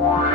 Wow.